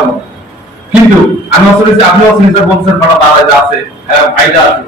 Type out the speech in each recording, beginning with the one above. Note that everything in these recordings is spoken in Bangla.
পারব কিন্তু আমি নিচ্ছি আপনি নিচ্ছেন বলছেন বাবা দাদা আছে হ্যাঁ ভাইটা আছে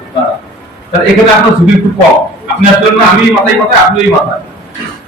এখানে আপনার ঝুঁকি একটু কম। আপনি আসলেন না আমি মাথায় মাথায় আপনি ওই মাথায়।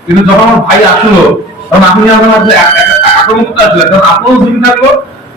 কিন্তু যখন আমার ভাই আসলো, তখন আপনি আমার এক- আক্রমণ করতে আসলেন তখন আপনারও ঝুঁকি থাকল,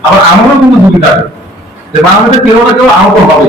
আবার আমারও কিন্তু ঝুঁকি যে বাংলাদেশে কেউ না কেউ আহত হবে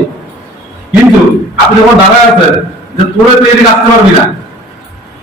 কিন্তু আপনি যখন দাঁড়ায় আছেন, যে তোরা তো এদিকে আসতে পারবি না।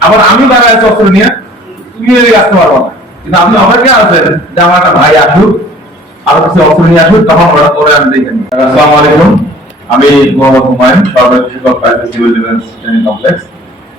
আবার আমি দাঁড়ায় আছি অস্ত্র নিয়ে তুমি এদিকে আসতে পারব না। কিন্তু আপনি অপেক্ষা আছেন যে আমার একটা ভাই আসুক আমার কাছে অস্ত্র নিয়ে আসুক তখন ওরা তোরে আমি দেখে নিই আসসালামু আলাইকুম। আমি মোহাম্মদ হুমায়ুন সরকারি শিক্ষক সিভিল ডিফেন্স ট্রেনিং কমপ্লেক্স।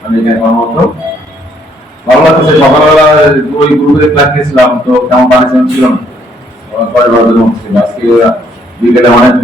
আমি এখানে কর্মরত। ভালো সকালবেলা ওই গ্রুপে ক্লাস তো পারিশ্রমিক ছিল না। পরে ভালো ছিল। আজকে বিকেলে অনেক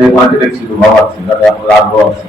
দেখছি তো ভালো লাগছে তাদের আপনাদের আগ্রহ আছে।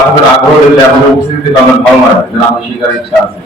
আপনাদের আগ্রহ দেখলে আমাদের উপস্থিতি আমাদের ভালো লাগে, যেন শেখার ইচ্ছা আছে।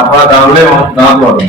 আপনারা জানলে জানাতে পারবেন।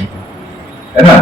তাই না?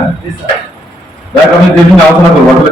দেখ আমি যে বিষয়ে আলোচনা করব আসলে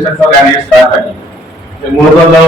স্ট্রাকচার অ্যান্ড ফায়ারফাইটিং মূলত হলো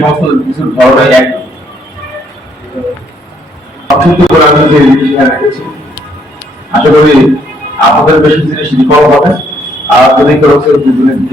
সমস্ত এক। সংক্ষিপ্ত করে আমি যে রেখেছি। আশা করি আপনাদের বেশি জিনিস রিকল হবে। আর যদি কেউ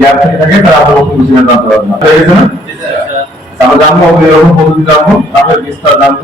গ্যাপ থেকে থাকে তাহলে আপনার কিছু জানতে পারবেন। আমরা জানব এরকম পদ্ধতি জানব তারপরে বিস্তার জানব।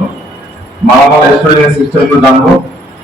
মালামাল স্টোরিং এর সিস্টেমগুলো জানব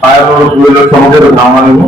ফায়ার সম্বন্ধে ধারণা নেব।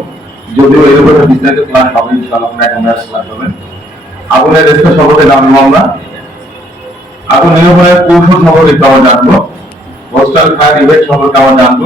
যদিও এর উপরে বিস্তারিত ক্লাস হবে, ইনশাআল্লাহ আপনার আগুনের সম্পর্কে জানব আমরা। আগুন কৌশল সম্পর্কে জানব। কোস্টাল ফায়ার ইভেন্ট সম্পর্কে আমরা জানব।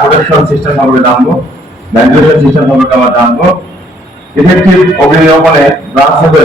প্রোটেকশন সিস্টেম সম্পর্কে জানব। ভেন্টিলেশন সিস্টেম সম্পর্কে আমরা জানব। ইফেক্টিভ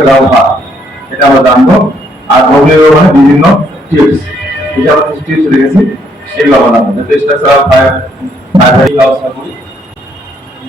ব্যবহার, এটা আমরা জানব। আর অগ্নি বিভিন্ন টিপস যে আমরা টিপস রেখেছি, সেগুলো আমরা জানব। যাতে ফায়ার ফায়ার ব্যবস্থা করি।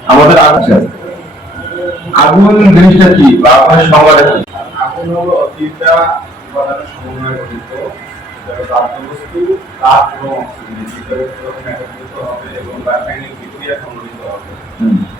আমাদের আচ্ছা আগুন জিনিসটা কি? বা আগুনের সংজ্ঞাটা কি আগুন হলো তিনটা উপাদানের সমন্বয়ে গঠিত বাদ্যবস্তু কাঠ এবং অক্সিজেন। যখন একত্রিত হবে এবং রাসায়নিক বিক্রিয়া সংঘটিত হবে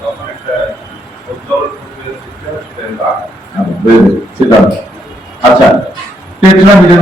তখন একটা উজ্জ্বল সেটা আচ্ছা. আচ্ছা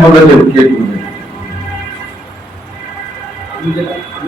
মধ্যে কে?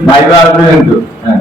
ভাইবা আসবে কিন্তু হ্যাঁ।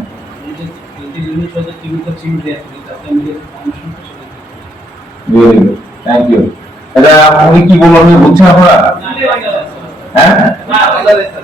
থ্যাংক ইউ এটা কি বললেন আপনি বুঝছেন আপনারা? হ্যাঁ?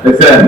দেখছেন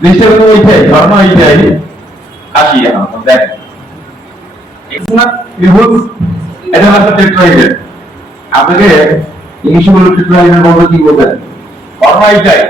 জিনিসটা কিন্তু ওইটাই ধর্ম ওইটাই আসি এখন দেখ। It's not ত্রিভুজ এটা হচ্ছে টেট্রাহিড্রেট আপনাকে ইংলিশে বলে টেট্রাহিড্রেট বলতে কি বলবেন? ধর্ম এইটাই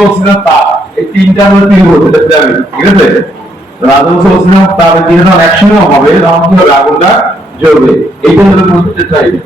অক্সিজেন এই তিনটা হলো ত্রিভুজ এটা ঠিক আছে? রাজস্ব অক্সিজেন তাপ এই একসঙ্গে হবে তখন কি হবে জ্বলবে। এইটা হলো মূলত টেট্রাহিড্রেট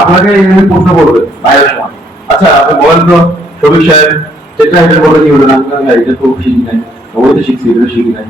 আপনাকে এই প্রশ্ন করবে বাইরের সময়। আচ্ছা আপনি বলেন তো সবিক সাহেব টেট্রাহিড্রেট বলতে কি বলবেন আমি এটা তো শিখি নাই ওই তো শিখছি এটা শিখি নাই।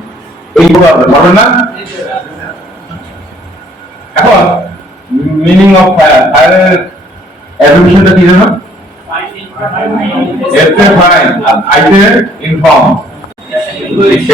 এইগুলো আপনি বলেন না? এখন মিনিং অফ ফায়ার ফায়ারের অ্যাডমিশনটা কি জানো? এতে ফাইন আইতে ইনফর্ম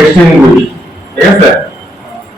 এক্সটিংগুইশ ঠিক আছে?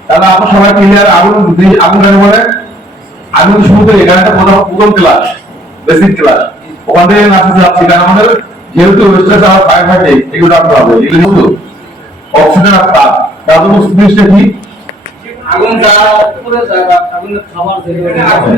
তাহলে আপনার সবাই ক্লিয়ার আগুন আগুন কেন বলে? আগুন শুরুতে এখানে একটা প্রথম প্রথম ক্লাস বেসিক ক্লাস ওখান থেকে নাচতে যাচ্ছি। কারণ আমাদের যেহেতু ওয়েস্টার্স আর ফায়ার ফাইটিং এগুলো রাখতে হবে। এগুলো শুধু অক্সিজেন আর তাপ। তাদের জিনিসটা কি? আগুন যা উপরে যায় বা আগুনের খাবার যেগুলো আগুন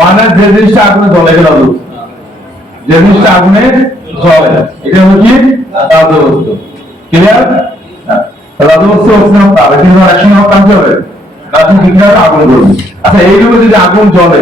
মানে যে জিনিসটা আগুনে জ্বলে গেল যে জিনিসটা আগুনে জ্বলে এটা হলো কি? রাজু বস্তু ক্লিয়ার তাপ এটা যখন একসঙ্গে হবে কাজ হবে। রাজু বিক্রিয়া আগুন জ্বলবে আচ্ছা এইভাবে যদি আগুন জ্বলে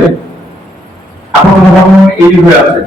কোনো ভাবনা, এই হয়ে আছে।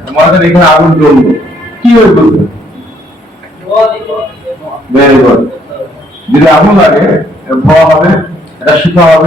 এখানে আগুন জ্বলবে। কি হয়ে ভেরি গুড যদি আগুন লাগে ধোঁয়া হবে, এটা শিখা হবে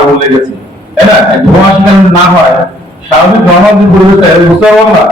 আগুন লেগেছে। তাই না? এই ধোঁয়া শিখা না হয়, স্বাভাবিক নর্মাল পরিবেশ বুঝতে পারব না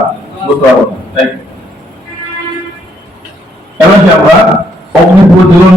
বুঝতে পারব। না তাই এবার কি আমরা অগ্নি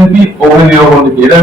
নীতি অগ্নি নীতি এটা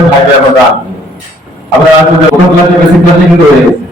আমরা ক্লাসে বেসিক ক্লাসে কিন্তু হয়ে গেছে।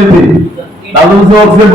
নীতি রাজস্ব অক্সিজেন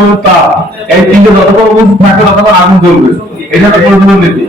এই তিনটে যতক্ষণ থাকে ততক্ষণ আগুন জ্বলবে। এটা প্রজ্বলন নীতি।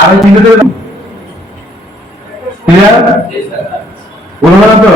আর এই তিনটে ক্লিয়ার না তো?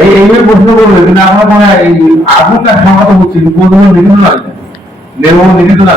এই প্রশ্ন করবে, কিন্তু আমার মনে হয় এই আগুনটা খাওয়াতে হচ্ছে, কিন্তু প্রথম নির্মিত না নির্মম নির্মিত না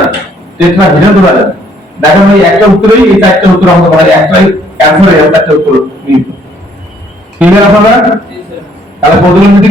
চেষ্টা হিসেবে ধরা যায় দেখেন ওই একটা উত্তরেই এই চারটা উত্তর আমাদের বলা যায় একটাই অ্যান্সার এই চারটা উত্তর ক্লিয়ার আপনারা তাহলে যদি